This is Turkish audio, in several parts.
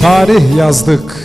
Tarih yazdık,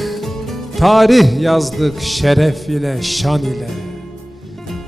tarih yazdık şeref ile, şan ile.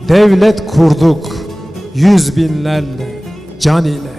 Devlet kurduk yüz binlerle, can ile.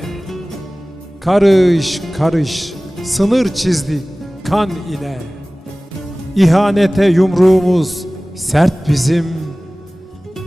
Karış karış sınır çizdik kan ile. İhanete yumruğumuz sert bizim.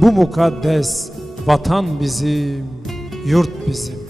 Bu mukaddes vatan bizim, yurt bizim.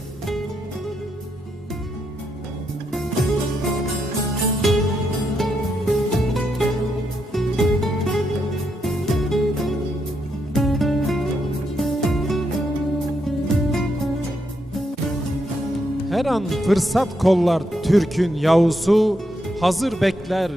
Her an fırsat kollar Türk'ün yavusu Hazır bekler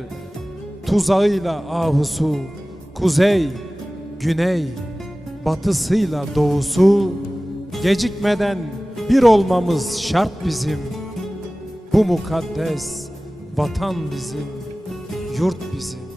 tuzağıyla ahusu. Kuzey, güney, batısıyla doğusu. Gecikmeden bir olmamız şart bizim. Bu mukaddes vatan bizim, yurt bizim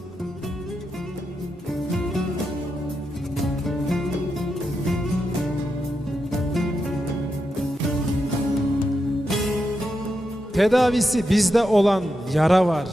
Tedavisi bizde olan yara var.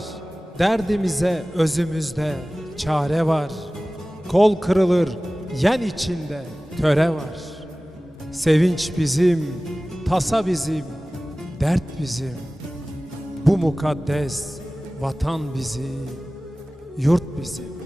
Derdimize özümüzde çare var. Kol kırılır yen içinde töre var. Sevinç bizim, tasa bizim, dert bizim. Bu mukaddes vatan bizim, yurt bizim.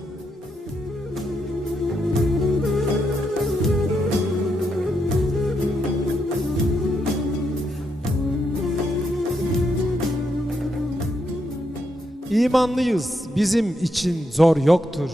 İmanlıyız bizim için zor yoktur.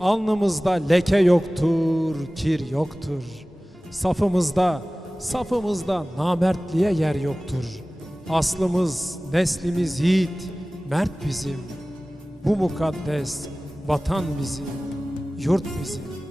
Alnımızda leke yoktur, kir yoktur. Safımızda, safımızda namertliğe yer yoktur. Aslımız, neslimiz yiğit, mert bizim. Bu mukaddes vatan bizim, yurt bizim.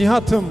Nihatım,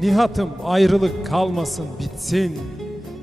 nihatım ayrılık kalmasın bitsin.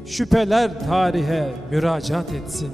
Şüpheler tarihe müracaat etsin.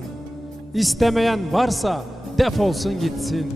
İstemeyen varsa defolsun gitsin.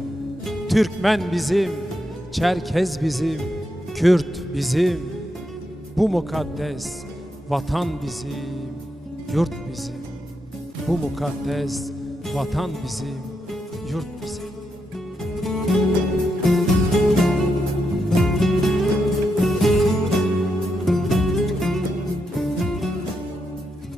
Türkmen bizim, Çerkez bizim, Kürt bizim. Bu mukaddes vatan bizim, yurt bizim. Bu mukaddes vatan bizim, yurt bizim. Allah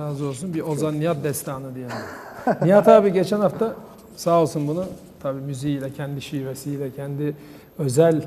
razı olsun. Bir Ozan Nihat destanı diyelim. Nihat abi geçen hafta sağ olsun bunu tabii müziğiyle, kendi şivesiyle, kendi özel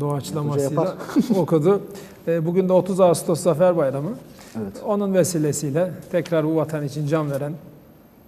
doğaçlamasıyla okudu. E, Bugün de 30 Ağustos Zafer Bayramı. Evet. Onun vesilesiyle tekrar bu vatan için can veren,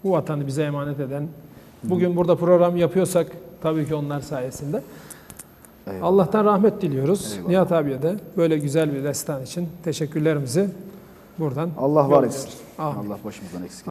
bu vatanı bize emanet eden, bugün burada program yapıyorsak tabii ki onlar sayesinde. Eyvallah. Allah'tan rahmet diliyoruz. Eyvallah. Nihat abiye de böyle güzel bir destan için teşekkürlerimizi buradan Allah var etsin. Allah başımızdan eksik